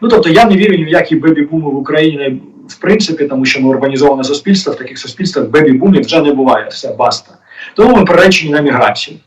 Ну тобто я не вірю ні в які бебі-буми в Україні в принципі, тому що ми урбанізоване суспільство, в таких суспільствах бебі-бумів вже не буває, все баста. Тому ми приречені на міграцію.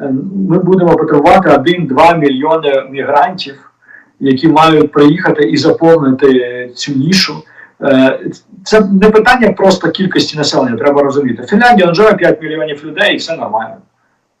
Е, Ми будемо потребувати 1-2 мільйони мігрантів, які мають приїхати і заповнити цю нішу. Е, Це не питання просто кількості населення, треба розуміти. Фінляндія вже 5 мільйонів людей, і все нормально.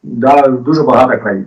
Да, дуже багата країна.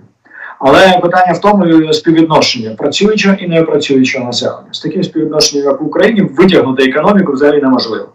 Але питання в тому е, співвідношення працюючого і непрацюючого населення. З таким співвідношенням, як в Україні, витягнути економіку взагалі неможливо.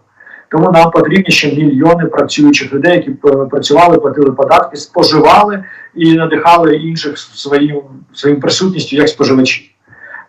Тому нам потрібні ще мільйони працюючих людей, які працювали, платили податки, споживали і надихали інших своїм, своїм присутністю як споживачі.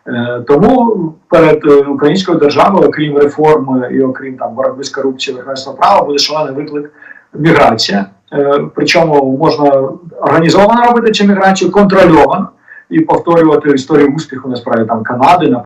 Е, Тому перед е, українською державою, окрім реформ і окрім там боротьби з корупцією, верховенства права, буде шалений виклик міграція. Е, Причому можна організовано робити цю міграцію, контрольовано і повторювати історію успіху насправді там Канади,